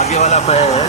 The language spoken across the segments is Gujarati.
आगे वाला पे है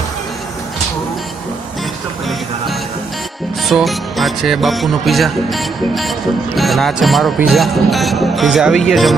तो नेक्स्ट स्टॉप पे लेके जाना पड़ेगा સો આ છે બાપુનો પીઝા અને આ છે મારો પીઝા પીઝા આવી ગયા છે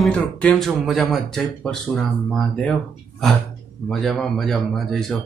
કે મિત્રો? કેમ છો? મજામાં? જય પરશુરામ મહાદેવ. હા, મજામાં મજામાં. જઈશો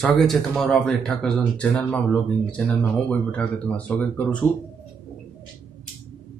સ્વાગત છે તમારું આપણે ઠાકર ચેનલમાં બ્લોગિંગ ચેનલમાં. હું બોલ ઠાકર તમારું સ્વાગત કરું છું.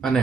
અને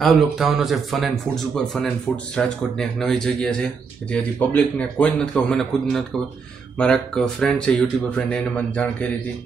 આ બ્લોગ થવાનો છે ફન એન્ડ ફૂડ્સ ઉપર. ફન એન્ડ ફૂડ્સ રાજકોટની એક નવી જગ્યા છે, જે હજી પબ્લિકને કોઈ નથી ખબર, મને ખુદ નથી ખબર. મારા એક ફ્રેન્ડ છે યુટ્યુબર ફ્રેન્ડ એને મને જાણ કરી હતી.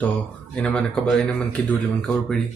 તો એને મને ખબર, એને મને કીધું એટલે મને ખબર પડી.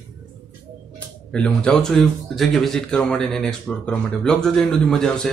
એટલે હું જાઉં છું એ જગ્યા વિઝિટ કરવા માટે એને એક્સપ્લોર કરવા માટે. બ્લોગ જોજો, એની સુધી મજા આવશે.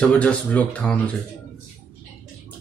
જબરજસ્ત બ્લોગ થવાનો છે.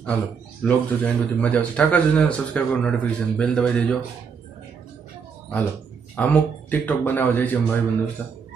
હાલો બ્લોગ જોજો, એની સુધી મજા આવશે. ઠાકર જોઈને સબસ્ક્રાઈબ કરો નોટિફિકેશન બેલ દબાવી દેજો. હાલો, અમુક ટિકટોક બનાવવા જાય છે ભાઈ બંધ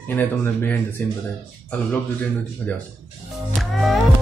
એને તમને બિહાઇન્ડ ધ સીન બતાવી હાલો બ્લોગ જોજો, એની સુધી મજા આવશે.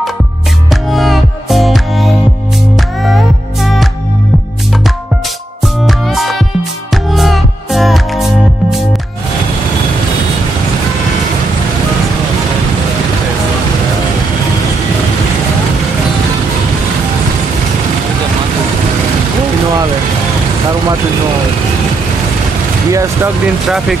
ટ્રાફિક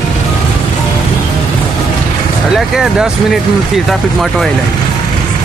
એટલે કે દસ મિનિટથી ટ્રાફિકમાં અટવાયેલા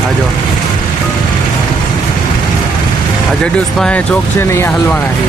આ જો. આ જડુસ પાસે ચોક છે ને અહીંયા હલવાના છે.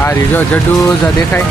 આ રહી જો જડુસ આ દેખાય.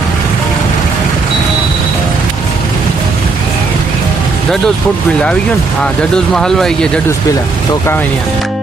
જડુસ ફૂડ ફીલ્ડ આવી ગયું ને? હા, જડુસમાં હલવાઈ ગયા જડુસ પેલા તો કામે ત્યાં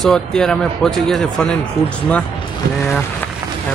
સો અત્યારે અમે પહોંચી ગયા છે ફન એન્ડ ફૂડ્સમાં અને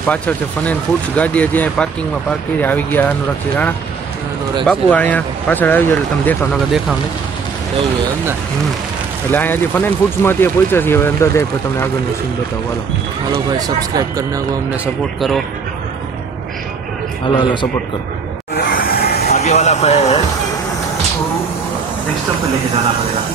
પાછળ છે ફન એન્ડ ફૂડ્સ ગાડી હજી અહીં પાર્કિંગમાં પાર્ક કરી આવી ગયા અનુરાગસિંહ રાણા. બાપુ અહીંયા પાછળ આવી જાય તમે દેખાવ નગર દેખાવ નહીં. એવું એટલે અહીંયા હજી ફન એન્ડ ફૂડ્સમાં અત્યારે પહોંચ્યા છીએ. હવે અંદર જાય તમને આગળની સીન બતાવો. હાલો. હાલો ભાઈ સબસ્ક્રાઈબ કરી નાખો અમને સપોર્ટ કરો. હાલો હાલો સપોર્ટ કરો. આગે વાલા પર નેક્સ્ટ સ્ટોપ પર લેકે જાના પડેગા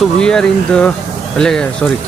so we are in the એટલે સોરી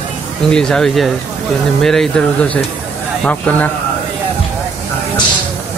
ઇંગ્લિશ આવી જાય. એને મેરા ઇધર ઉધર છે. માફ કરના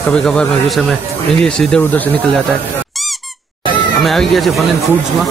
કભી ખબર મેં ગુસ્સે મેં ઇંગ્લિશ ઇધર ઉધર સે નિકલ જાતા અમે આવી ગયા છીએ ફન એન્ડ ફૂડ્સમાં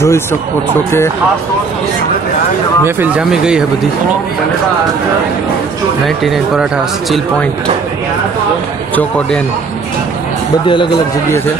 જોઈ શકો છો કે મહેફિલ જામી ગઈ હે બધી. Ninety nine paratha steel point choco den બધી અલગ અલગ જગ્યાએ છે.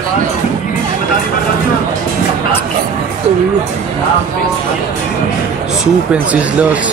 સૂપ એન્ડ સિઝલર્સ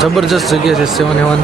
જબરજસ્ત જગ્યા છે seven heaven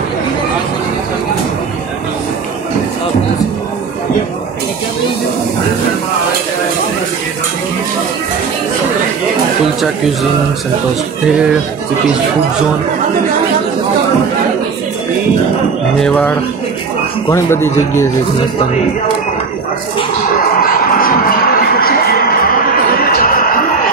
kulcha cuisine Santosh fair cities food zone Mewad ઘણી બધી જગ્યાએ છે નાસ્તાની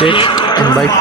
take and bite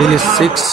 release six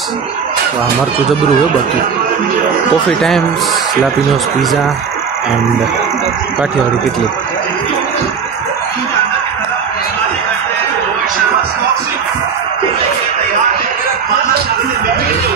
વાહ મરચું જબરું હોય બાકી. Coffee times La Pino'z pizza and Kathiyawadi કેટલી.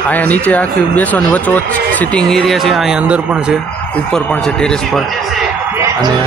અહીંયા નીચે આખી બેસવાની વચ્ચોવચ સિટિંગ એરિયા છે, અહીંયા અંદર પણ છે, ઉપર પણ છે ટેરેસ પર. અને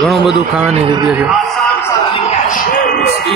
ઘણું બધું ખાવાની જગ્યા છે.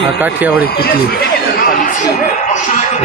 આ કાઠિયાવાડી કીટલી.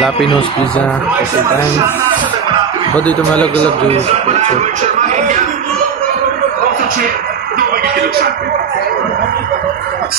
લાપીનોસ પીઝા બધું તમે અલગ અલગ જોઈ શકો છો.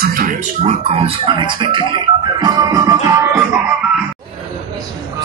Sometimes work calls unexpectedly.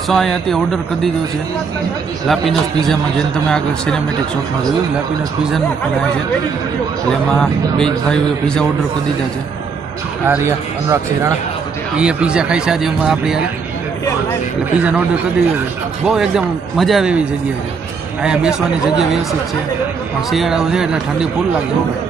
સો અહીંયાથી ઓર્ડર કરી દીધો છે. લાપીનોસ પીઝામાં જેમ તમે આગળ સિનેમેટિક શોટમાં જોયું લાપીનોસ પીઝાનું પણ છે. એટલે એમાં બે ભાઈઓએ પીઝા ઓર્ડર કરી દીધા છે. આ રહ્યા અનુરાગસિંહ રાણા. એ પીઝા ખાઈ છે આજે આપણી યારે એટલે પીઝાનો ઓર્ડર કરી દીધો છે. બહુ એકદમ મજા આવે એવી જગ્યા છે. અહીંયા બેસવાની જગ્યા વ્યવસ્થિત છે. પણ શિયાળાઓ છે એટલે ઠંડી ફૂલ લાગે, હો ભાઈ.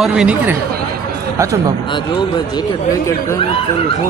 હરવી નીકળે. સાચું બાપુ? આ જો જેકેટ બેકેટ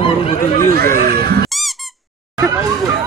મારું બધું લીવ જાય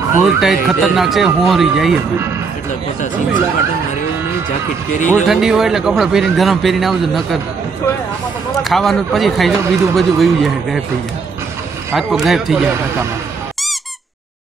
ફૂલ ટાઈટ ખતરનાક છે હું હરી જઈએ એટલે ખોટા સિંગલા કાઢે મારે નહીં જાકેટ પહેરી ફૂલ ઠંડી હોય એટલે કપડાં પહેરીને ગરમ પહેરીને આવજો નકર ખાવાનું પછી ખાઈ જાવ બીજું બધું વયું જાય ગાયબ થઈ જાય. હાથ પગ ગાયબ થઈ જાય રસ્તામાં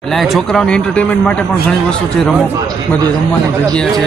એટલે છોકરાઓને એન્ટરટેનમેન્ટ માટે પણ ઘણી વસ્તુ છે, રમો, બધી રમવાની જગ્યા છે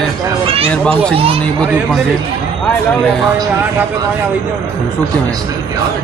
એર બાઉન્સિંગનું ને એ બધું પણ છે. એટલે શું કહેવાય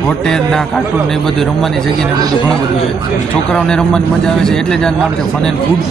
હોટેલના કાર્ટૂન ને એ બધું રમવાની જગ્યા ને બધું ઘણું બધું છે. છોકરાઓને રમવાની મજા આવે છે, એટલે જ આ નામ છે ફન એન્ડ ફૂડ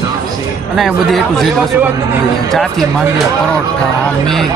અને એ બધી એટલું જેટ વસ્તુ ચાથી માંડ્યા, paratha, Maggi,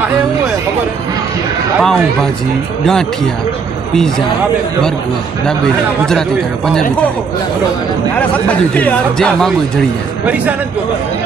pav bhaji, gathiya pizza burger dabeli Gujarati thali Punjabi thali. બધું જડી જાય જે માગો જડી જાય.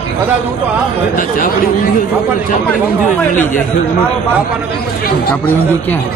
ચાપડી ઊંધિયું ક્યાં?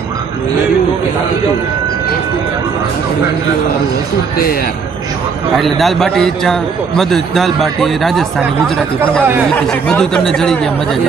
એટલે દાલ બાટી બધું દાલ બાટી રાજસ્થાની, ગુજરાતી પંજાબી છે. બધું તમને જડી ગયા મજા જો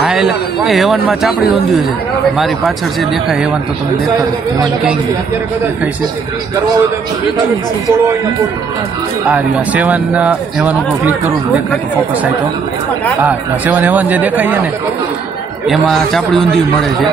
હા, એટલે એ હેવનમાં ચાપડી ઊંધિયું છે. મારી પાછળ છે, દેખાય હેવન તો તમે દેખાડો. હેવન ક્યાંય દેખાય છે. આ રહ્યું. સેવન હેવન ઉપર ક્લિક કરું દેખાય તો ફોકસ થાય તો. હા સેવન હેવન જે દેખાય છે ને એમાં ચાપડી ઊંધી મળે છે.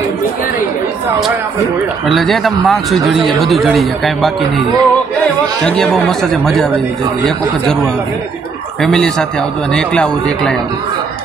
એટલે જે તમે માગશો જડી જાય બધું જડી જાય કાંઈ બાકી નહીં રહે. જગ્યા બહુ મસ્ત છે, મજા આવે એવી જગ્યા. એક વખત જરૂર આવે. ફેમિલી સાથે આવજો અને એકલા આવું તો એકલાય આવજો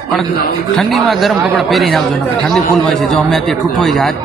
પણ ઠંડીમાં ગરમ કપડાં પહેરીને આવજો નથી ઠંડી ફૂલ હોય છે. જો અમે અત્યારે ઠૂઠો છે હાથ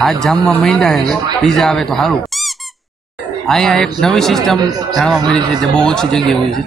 હાથ જામમાં માંડ્યા હવે પીઝા આવે તો સારું. અહીંયા એક નવી સિસ્ટમ જાણવા મળી છે, જે બહુ ઓછી જગ્યાએ હોય છે.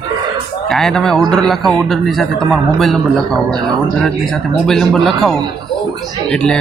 કે અહીંયા તમે ઓર્ડર લખાવો ઓર્ડરની સાથે તમારો મોબાઈલ નંબર લખાવો. એટલે ઓર્ડરની સાથે મોબાઈલ નંબર લખાવો, એટલે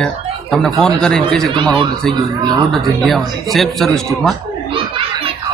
તમને ફોન કરીને કહે છે કે તમારો ઓર્ડર થઈ ગયો એટલે ઓર્ડર જઈને લેવાનો સેલ્ફ સર્વિસ ટૂંકમાં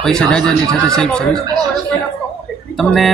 પૈસા જાજાની સાથે સેલ્ફ સર્વિસ તમને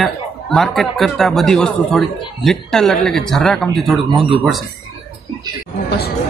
માર્કેટ કરતાં બધી વસ્તુ થોડીક લિટલ એટલે કે જરાકમથી થોડીક મોંઘી પડશે.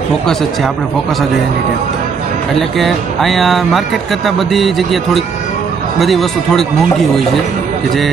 ફોકસ જ છે. આપણે ફોકસ જ એની ટાઈમ. એટલે કે અહીંયા માર્કેટ કરતાં બધી જગ્યાએ થોડીક, બધી વસ્તુ થોડીક મોંઘી હોય છે. કે જે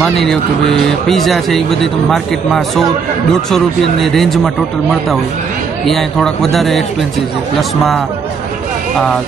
માની લો કે ભાઈ પીઝા છે એ બધી તમે માર્કેટમાં સો દોઢસો રૂપિયાની રેન્જમાં ટોટલ મળતા હોય. એ અહીં થોડાક વધારે એક્સપેન્સિવ છે. પ્લસમાં આ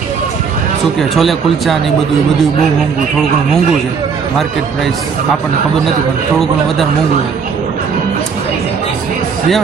શું કે છોલે કુલચા ને બધું બધું બહુ મોંઘું, થોડું ઘણું મોંઘું છે. માર્કેટ પ્રાઇસ આપણને ખબર નથી, પણ થોડું ઘણું વધારે મોંઘું છે.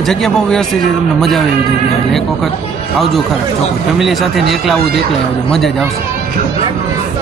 જગ્યા બહુ વ્યવસ્થિત છે, તમને મજા આવે એવી જગ્યા એક વખત આવજો ખરા ચોખ્ખું ફેમિલી સાથે ને એકલા આવું તો એકલા આવજો, મજા જ આવશે.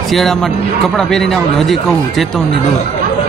શિયાળામાં કપડાં પહેરીને આવજો હજી કહું, ચેતવણી દઉં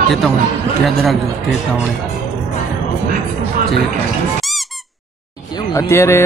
ચેતવણી યાદ રાખજો ચેતવણી. અત્યારે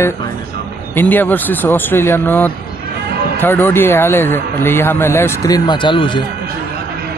ઇન્ડિયા વર્સિસ ઓસ્ટ્રેલિયાનો થર્ડ ઓડીએ હાલે છે, એટલે એ સામે લાઈવ સ્ક્રીનમાં ચાલુ છે.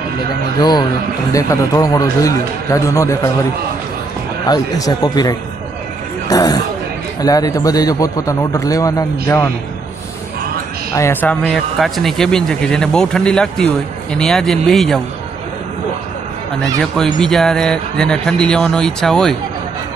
એટલે તમે જોવો તમે દેખાતો થોડો મોડું જોઈ લો જાજુ ન દેખાય ફરી. આવી જશે કોપીરાઇટ એટલે આ રીતે બધે જો પોતપોતાનો ઓર્ડર લેવાના જવાનું. અહીંયા સામે એક કાચની કેબિન છે કે જેને બહુ ઠંડી લાગતી હોય, એની આ જઈને બેસી જવું. અને જે કોઈ બીજા જેને ઠંડી લેવાનો ઈચ્છા હોય,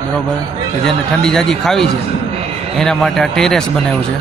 બરાબર, કે જેને ઠંડી જાજી ખાવી છે, એના માટે આ ટેરેસ બનાવ્યું છે.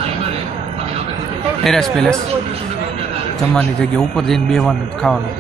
Terrace palace. જમવાની જગ્યા ઉપર જઈને બેવાનું, ખાવાનું.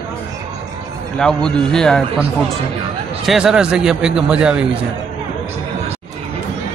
એટલે આવું બધું છે, આ ફનફૂડ છે. છે સરસ જગ્યા, એકદમ મજા આવે એવી છે.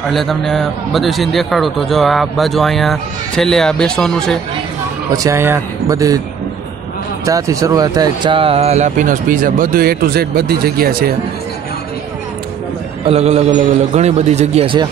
એટલે તમને બધું સીન દેખાડું તો જો આ બાજુ અહીંયા છેલ્લે આ બેસવાનું છે, પછી અહીંયા બધી ચાથી શરૂઆત થાય, ચા લાપીનોસ પીઝા, બધું એ ટુ ઝેડ બધી જગ્યા છે. અલગ અલગ અલગ અલગ, ઘણી બધી જગ્યા છે.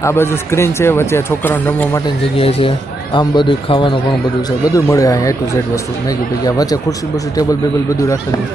આ બાજુ સ્ક્રીન છે, વચ્ચે છોકરાઓને રમવા માટેની જગ્યા છે. આમ બધું ખાવાનું પણ બધું છે. બધું મળે આ એ ટુ ઝેડ વસ્તુ. મેં કીધું કે વચ્ચે ખુરશી બુરશી, ટેબલ બેબલ બધું રાખેલું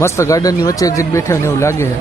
મસ્ત ગાર્ડનની વચ્ચે જ બેઠા ને એવું લાગે છે.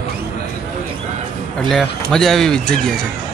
એટલે મજા આવે એવી જગ્યા છે.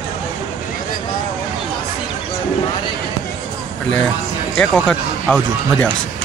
એટલે એક વખત આવજો, મજા આવશે.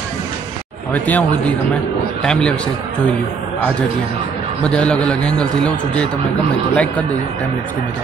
હવે ત્યાં સુધી તમે ટાઈમ લેપ્સે જોઈ લ્યો આ જગ્યાને બધે અલગ અલગ એંગલથી લઉં છું જે તમને ગમે તો લાઈક કરી દેજો ટાઈમ લેપ્સ ગમે તો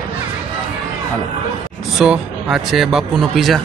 હાલો. સો આ છે બાપુનો પીઝા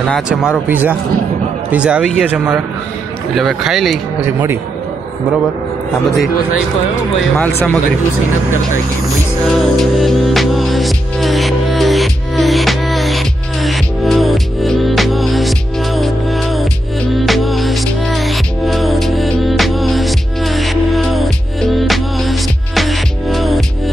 અને આ છે મારો પીઝા પીઝા આવી ગયા છે અમારા. એટલે હવે ખાઈ લઈ પછી મળી બરોબર? આ બધી માલ સામગ્રી.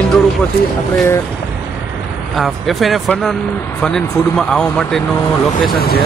મેઇન રોડ ઉપરથી આપણે આ એફએન ફન ફન એન્ડ ફૂડમાં આવવા માટેનું લોકેશન છે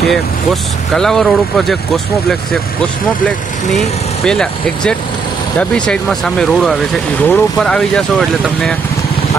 કે કોસ, કલાવા રોડ ઉપર જે કોસ્મોપ્લેક્સ છે, કોસ્મોપ્લેક્સની પહેલાં એક્ઝેક્ટ ડાબી સાઈડમાં સામે રોડ આવે છે. એ રોડ ઉપર આવી જશો એટલે તમને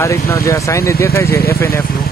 આ રીતના જે સાઇનેજ દેખાય છે એફએનએફનું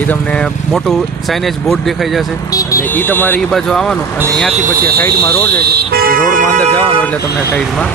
એ તમને મોટું સાઇનેજ બોર્ડ દેખાઈ જશે. એટલે એ તમારે એ બાજુ આવવાનું અને અહીંયાથી પછી આ સાઈડમાં રોડ જાય છે. એ રોડમાં અંદર જવાનું એટલે તમને સાઈડમાં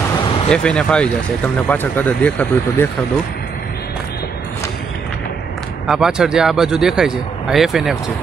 એફએનએફ આવી જશે. તમને પાછળ કદાચ દેખાતું હોય તો દેખાડ દઉં. આ પાછળ જે આ બાજુ દેખાય છે આ એફએનએફ છે.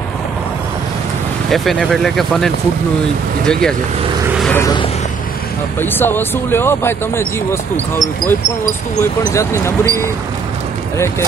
એફએનએફ એટલે કે ફન એન્ડ ફૂડનું જગ્યા છે. બરોબર? પૈસા વસૂલે હો ભાઈ તમે જે વસ્તુ ખાવી કોઈ પણ વસ્તુ કોઈ પણ જાતની નબળી એટલે કે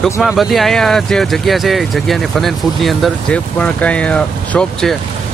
ટૂંકમાં બધી અહીંયા જે જગ્યા છે એ જગ્યાની ફન એન્ડ ફૂડની અંદર જે પણ કાંઈ શોપ છે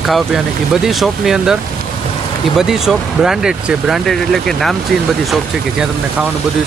ખાવા પીવાની એ બધી શોપની અંદર એ બધી શોપ બ્રાન્ડેડ છે. બ્રાન્ડેડ એટલે કે નામચીન બધી શોપ છે કે જ્યાં તમને ખાવાનું બધું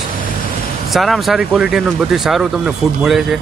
સારામાં સારી ક્વોલિટીનું બધું સારું તમને ફૂડ મળે છે.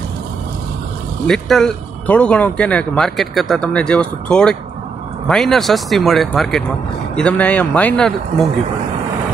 લિટલ થોડું ઘણું કે ને માર્કેટ કરતાં તમને જે વસ્તુ થોડીક માઇનર સસ્તી મળે માર્કેટમાં એ તમને અહીંયા માઇનર મોંઘી પડે.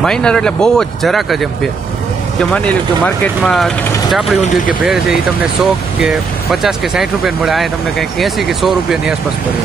માઇનર એટલે બહુ જ જરાક જ એમ ફેર કે માની લો કે માર્કેટમાં ચાપડી ઊંધી કે ભેળ છે, એ તમને સો કે પચાસ કે સાઠ રૂપિયા મળે. અહીંયા તમને કંઈક એંસી કે સો રૂપિયાની આસપાસ પડે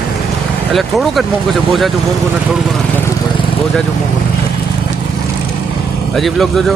એટલે થોડુંક જ મોંઘું છે. બહુ જાજુ મોંઘું ને ઘણું. બહુ જાજુ મોંઘું નથી હજી બ્લોગ જોજો.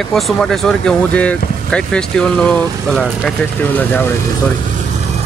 એક વસ્તુ માટે સોરી કે હું જે કાઇટ ફેસ્ટિવલનો ઓલા કાઇટ ફેસ્ટિવલ જ આવડે છે સોરી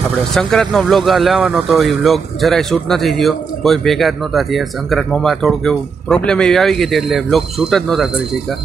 આપણે સંક્રાંતનો વ્લોગ લેવાનો તો એ વ્લોગ જરાય શૂટ નથી થયો. કોઈ ભેગા જ નહોતા થયા. સંક્રાંતમાં અમારે થોડુંક એવું પ્રોબ્લેમ એવી આવી ગઈ હતી એટલે વ્લોગ શૂટ જ નહોતા કરી શક્યા.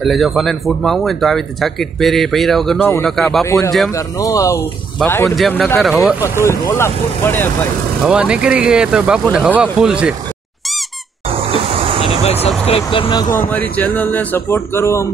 એટલે જો ફન એન્ડ ફૂડમાં આવું હોય ને તો આવી રીતે જાકીટ પહેરી પહેર્યા વગર ન આવું નકા બાપુને જેમ બાપુન જેમ નકર હવા હવા નીકળી ગઈ તો બાપુને હવા ફૂલ છે. અને ભાઈ સબસ્ક્રાઇબ કરી નાખો અમારી ચેનલને સપોર્ટ કરો આમ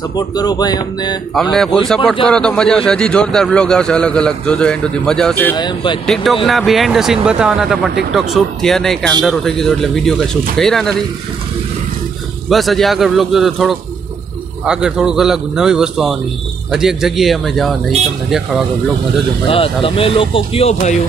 સપોર્ટ કરો ભાઈ અમને. અમને ફૂલ સપોર્ટ કરો તો મજા આવશે. હજી જોરદાર બ્લોગ આવશે અલગ અલગ જોજો એન્ડ સુધી. મજા આવશે. ટિકટોક ના બિહાઇન્ડ ધ સીન બતાવવાના હતા પણ ટિકટોક શૂટ થયા નહીં કે અંધારું થઈ ગયું એટલે વીડિયો કઈ શૂટ કર્યા નથી. બસ હજી આગળ બ્લોગ જોજો થોડોક આગળ થોડુંક અલગ નવી વસ્તુ આવવાની હજી એક જગ્યાએ અમે જવાના એ તમને દેખાડો આગળ બ્લોગમાં જોજો તમે લોકો કયો ભાઈઓ?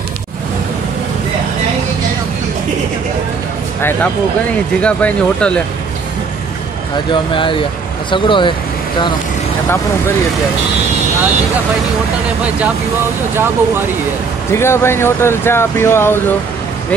આ ટાપુ કરી જીગાભાઈની હોટલે. આ જો અમે આવ્યા સગડો છે ચાનો. તાપણું કરીએ અત્યારે. આ જીગાભાઈની હોટલે ભાઈ ચા પીવા આવજો ચા બહુ સારી છે. જીગાભાઈની હોટલ ચા પીવા આવજો.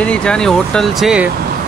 એની ચાની હોટલ છે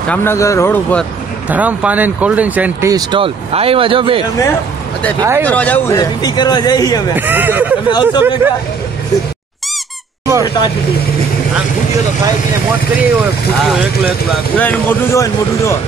જામનગર રોડ ઉપર. Dharam paan and cold drinks and tea stall. આવ્યા જો બે. કરવા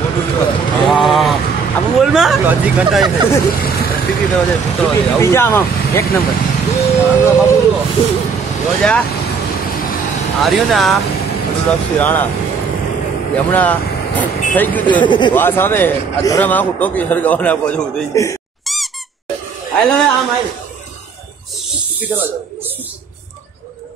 જો જો આમાં બોલમાં બીજામાં? એક નંબર. આર્યો ને આ અનુરાગસિંહ રાણા. હમણાં થઈ ગયું હતું વાત સામે આ ધરમ આખું ટોકી સળગાવવાના આપો જેવું થઈ ગયું. હાલો આમ હાલ.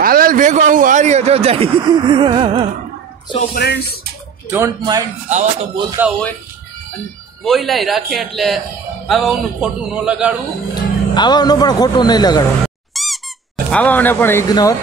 હાલ ભેગો હું હાર્યો જો જાય. સો ફ્રેન્ડ્સ ડોન્ટ માઇન્ડ આવા તો બોલતા હોય. અને બોયલાય રાખે એટલે આવાનું ખોટું ન લગાડવું. આવાનું પણ ખોટું નહીં લગાડવાનું આવાને પણ ઇગ્નોર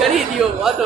કરી દો વાતો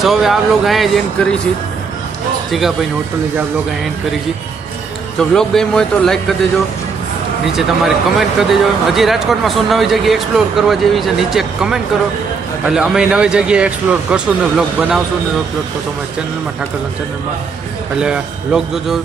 સો હવે આ લોકો અહીંયા જ એન્ડ કરી છે. ચીકાભાઈની હોટલે જ આ લોકો અહીંયા એન્ડ કરી છે. જો બ્લોગ ગેમ હોય તો લાઈક કરી દેજો. નીચે તમારી કમેન્ટ કરી દેજો. હજી રાજકોટમાં શું નવી જગ્યાએ એક્સપ્લોર કરવા જેવી છે નીચે કમેન્ટ કરો. એટલે અમે નવી જગ્યાએ એક્સપ્લોર કરશું ને બ્લોગ બનાવશું ને અપલોડ કરશું અમારી ચેનલમાં ઠાકરસન ચેનલમાં એટલે બ્લોગ જોજો.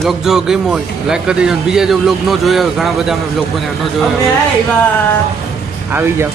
બ્લોગ જો ગમ્યો હોય લાઈક કરી દેજો અને બીજા જો બ્લોગ ન જોયા હોય ઘણા બધા અમે બ્લોગ બનાવ્યા ન જોયા આવી જાવ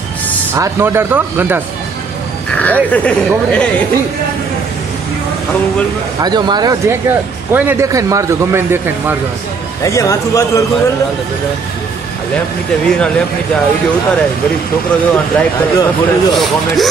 હાથ નો અડાડતો ગંધાસ આજો મારે માર્યો જે કે કોઈને દેખાય ને મારજો ગમે દેખાય ને મારજો માથું બાથું હરખું કરી લો. આ લેમ્પ નીચે વીરના લેમ્પ નીચે આ વીડિયો ઉતારે. ગરીબ છોકરો જો અને લાઈક જો કોમેન્ટ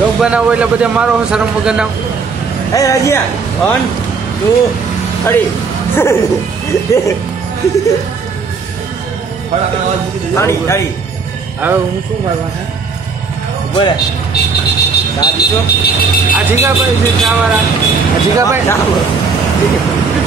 રોગ બનાવો એટલે બધા મારો શરમ વગર ના. હે રાજ્યા વન ટુ થ્રી થાળી થાળી હવે હું શું મારવા છો આ જીગાભાઈ છે ચાવાળા જીગાભાઈ?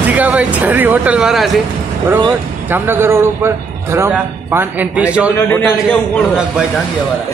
જીગાભાઈ ચારી હોટલ વાળા છે. બરોબર? જામનગર રોડ ઉપર Dharam paan and tea stall hotel અનુરાગભાઈ ચાંદિયાવાળા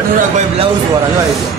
અનુરાગભાઈ બ્લાઉઝ વાળા જો આવી ગયા.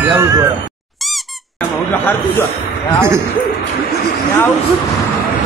બ્લાઉઝ વાળા. હારતું જો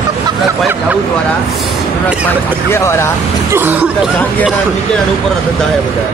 અનુરાગભાઈ બ્લાઉઝ વાળા નીચેના ઉપરના ધંધા બધા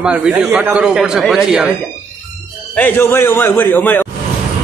મારે વીડિયો કટ કરવો પડશે પછી આવે એ જો ભાઈ ઉભરી અમારે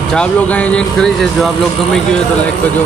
જો આ બ્લોગ અહીંયા એન્ડ કરી છે જો આ બ્લોગ ગમી ગયું હોય તો લાઈક કરજો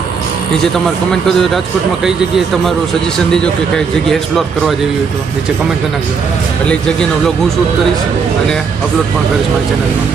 નીચે તમારે કમેન્ટ કરજો રાજકોટમાં કઈ જગ્યાએ તમારું સજેશન દેજો કે કઈ જગ્યાએ એક્સપ્લોર કરવા જેવી હોય તો નીચે કમેન્ટ કરી નાખજો. એટલે એક જગ્યાનો વ્લોગ હું શૂટ કરીશ અને અપલોડ પણ કરીશ મારી ચેનલમાં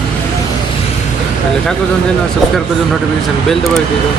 એટલે ઠાકોર ચેનલ સબસ્ક્રાઈબ કરજો નોટિફિકેશન બેલ દબાવી દેજો.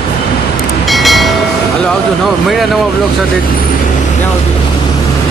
હાલો, આવજો નવો, મળ્યા નવા બ્લોગ સાથે. ત્યાં સુધી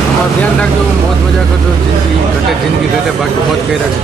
અમારું ધ્યાન રાખજો, મોજ મજા કરજો, જિંદગી ઘટે જિંદગી ઘટે, બાકી મોજ કર્યા છે.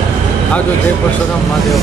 આવજો, જય પરશુરામ, મહાદેવ.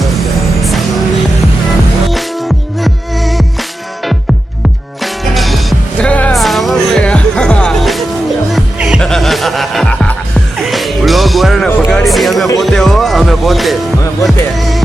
બ્લોગ વાળાને પગાડીની અમે પોતે હો અમે પોતે અમે પોતે